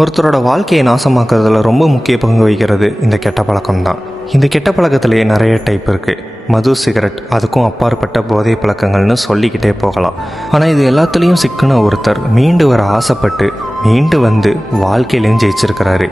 ஒருத்தரோட வாழ்க்கையை நாசமாக்குறதுல ரொம்ப முக்கிய பங்கு வகிக்கிறது இந்த கெட்ட பழக்கம் தான் இந்த கெட்ட பழக்கத்திலேயே நிறைய டைப் இருக்குது மது சிகரெட் அதுக்கும் அப்பாற்பட்ட போதை பழக்கங்கள்னு சொல்லிக்கிட்டே போகலாம். ஆனால் இது எல்லாத்துலேயும் சிக்கின ஒருத்தர் மீண்டு வர ஆசைப்பட்டு மீண்டு வந்து வாழ்க்கையிலையும் ஜெயிச்சிருக்கிறாரு.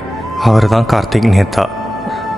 அவர் தான் கார்த்திக் நேதா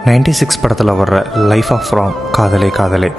நைன்டி சிக்ஸ் படத்தில் வர்ற லைஃப் ஆஃப் ராங் காதலே காதலே.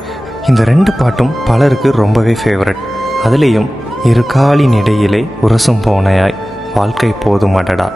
இந்த ரெண்டு பாட்டும் பலருக்கு ரொம்பவே ஃபேவரட் அதுலேயும் இரு காலின் இடையிலே உரசும் போனையாய். வாழ்க்கை போதுமாடடா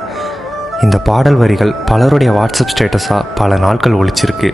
இந்த பாடல் வரிகள் பலருடைய வாட்ஸ்அப் ஸ்டேட்டஸாக பல நாட்கள் ஒழிச்சிருக்கு.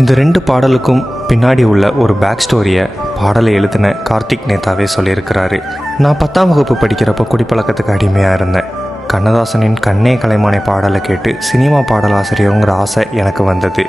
இந்த ரெண்டு பாடலுக்கும் பின்னாடி உள்ள ஒரு பேக் ஸ்டோரியை பாடலை எழுதின கார்த்திக் நேதாவே சொல்லியிருக்கிறாரு. நான் பத்தாம் வகுப்பு படிக்கிறப்ப குடிப்பழக்கத்துக்கு அடிமையாக இருந்தேன். கண்ணதாசனின் கண்ணே கலைமானை பாடலை கேட்டு சினிமா பாடலாசிரியருங்கிற ஆசை எனக்கு வந்தது.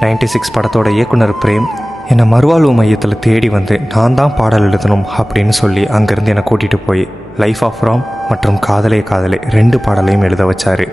நைன்டி சிக்ஸ் படத்தோட இயக்குனர் பிரேம் என்னை மறுவாழ்வு மையத்தில் தேடி வந்து நான் தான் பாடல் எழுதணும் அப்படின்னு சொல்லி அங்கேருந்து என்னை கூட்டிகிட்டு போய் லைஃப் ஆஃப் ராம் மற்றும் காதலே காதலே ரெண்டு பாடலையும் எழுத வச்சார்.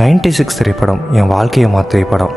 நைன்டி சிக்ஸ் திரைப்படம் என் வாழ்க்கையை மாற்றிய படம்.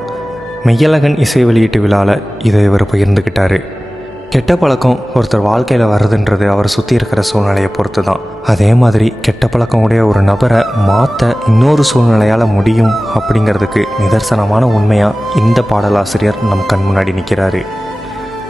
மெய்யழகன் இசை வெளியீட்டு விழாவில் இதை இவர் பகிர்ந்துக்கிட்டார் கெட்ட பழக்கம் ஒருத்தர் வாழ்க்கையில் வர்றதுன்றது அவரை சுற்றி இருக்கிற சூழ்நிலையை பொறுத்து தான் அதே மாதிரி கெட்ட பழக்கம் உடைய ஒரு நபரை மாற்ற இன்னொரு சூழ்நிலையால் முடியும் அப்படிங்கிறதுக்கு நிதர்சனமான உண்மையாக இந்த பாடலாசிரியர் நம் கண் முன்னாடி நிற்கிறாரு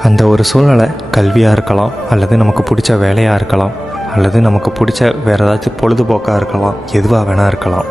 அந்த ஒரு சூழ்நிலை கல்வியாக இருக்கலாம் அல்லது நமக்கு பிடிச்ச வேலையாக இருக்கலாம். அல்லது நமக்கு பிடிச்ச வேறு ஏதாச்சும் பொழுதுபோக்காக இருக்கலாம் எதுவாக வேணால் இருக்கலாம்.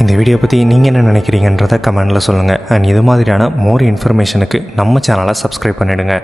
இந்த வீடியோ பற்றி நீங்கள் என்ன நினைக்கிறீங்கன்றதை கமெண்டில் சொல்லுங்கள் அண்ட் இது மாதிரியான மோர் இன்ஃபர்மேஷனுக்கு நம்ம சேனலை சப்ஸ்கிரைப் பண்ணிவிடுங்க